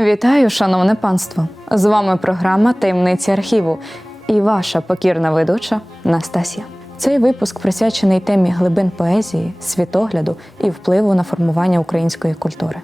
Вітаю, шановне панство! З вами програма Таємниці архіву і ваша покірна ведуча Настасія. Цей випуск присвячений темі глибин поезії, світогляду і впливу на формування української культури.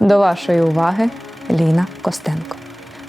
До вашої уваги Ліна Костенко.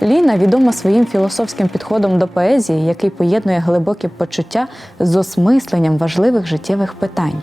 Ліна відома своїм філософським підходом до поезії, який поєднує глибокі почуття з осмисленням важливих життєвих питань.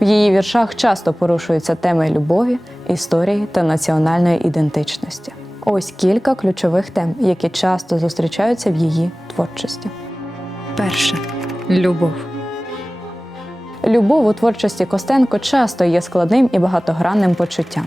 В її віршах часто порушуються теми любові, історії та національної ідентичності. Ось кілька ключових тем, які часто зустрічаються в її творчості. Перше любов. Любов у творчості Костенко часто є складним і багатогранним почуттям.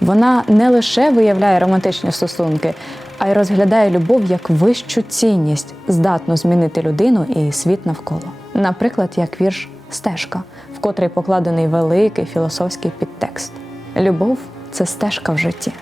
Вона не лише виявляє романтичні стосунки, а й розглядає любов як вищу цінність, здатну змінити людину і світ навколо. Наприклад, як вірш Стежка, в котрий покладений великий філософський підтекст. Любов це стежка в житті,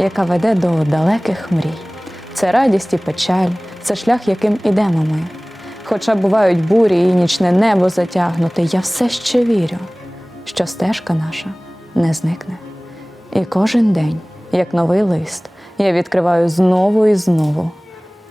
яка веде до далеких мрій. Це радість і печаль, це шлях, яким ідемо ми. Хоча бувають бурі і нічне небо затягнуте, я все ще вірю, що стежка наша не зникне. І кожен день, як новий лист, я відкриваю знову і знову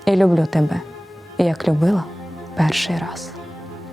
і люблю тебе, як любила перший раз.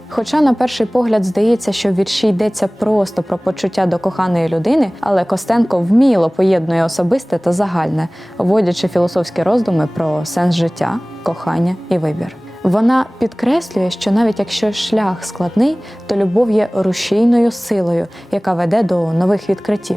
Хоча на перший погляд здається, що в вірші йдеться просто про почуття до коханої людини, але Костенко вміло поєднує особисте та загальне, вводячи філософські роздуми про сенс життя, кохання і вибір. Вона підкреслює, що навіть якщо шлях складний, то любов є рушійною силою, яка веде до нових відкриттів.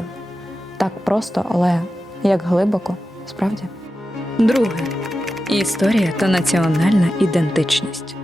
Так просто, але як глибоко, справді. Друге історія та національна ідентичність.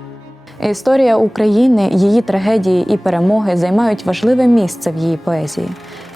Історія України, її трагедії і перемоги займають важливе місце в її поезії.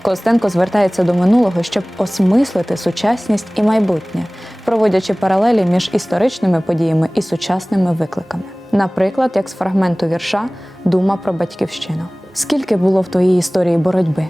Костенко звертається до минулого, щоб осмислити сучасність і майбутнє, проводячи паралелі між історичними подіями і сучасними викликами. Наприклад, як з фрагменту вірша Дума про батьківщину. Скільки було в твоїй історії боротьби?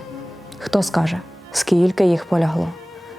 Хто скаже, скільки їх полягло?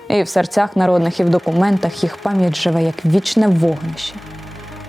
І в серцях народних, і в документах їх пам'ять живе як вічне вогнище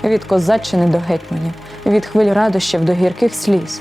від козаччини до гетьманів, від хвиль радощів до гірких сліз.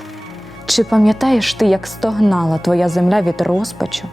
Чи пам'ятаєш ти, як стогнала твоя земля від розпачу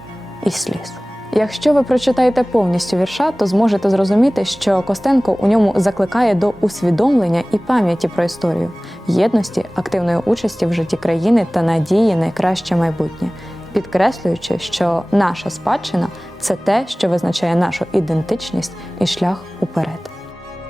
і сліз? Якщо ви прочитаєте повністю вірша, то зможете зрозуміти, що Костенко у ньому закликає до усвідомлення і пам'яті про історію, єдності, активної участі в житті країни та надії на краще майбутнє, підкреслюючи, що наша спадщина це те, що визначає нашу ідентичність і шлях уперед.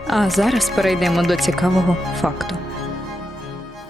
А зараз перейдемо до цікавого факту.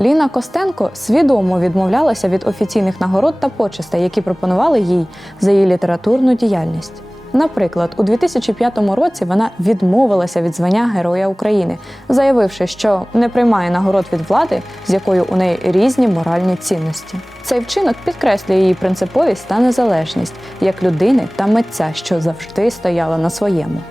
Ліна Костенко свідомо відмовлялася від офіційних нагород та почестей, які пропонували їй за її літературну діяльність. Наприклад, у 2005 році вона відмовилася від звання Героя України, заявивши, що не приймає нагород від влади, з якою у неї різні моральні цінності. Цей вчинок підкреслює її принциповість та незалежність як людини та митця, що завжди стояла на своєму,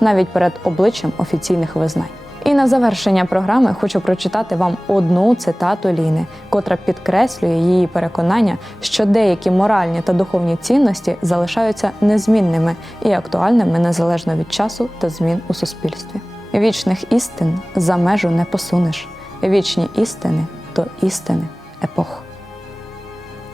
навіть перед обличчям офіційних визнань. І на завершення програми хочу прочитати вам одну цитату Ліни, котра підкреслює її переконання, що деякі моральні та духовні цінності залишаються незмінними і актуальними незалежно від часу та змін у суспільстві. Вічних істин за межу не посунеш. Вічні істини то істини епох.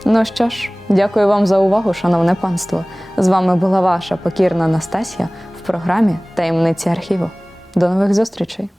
Ну що ж, дякую вам за увагу, шановне панство. З вами була ваша покірна Настасія в програмі Таємниці архіву. До нових зустрічей!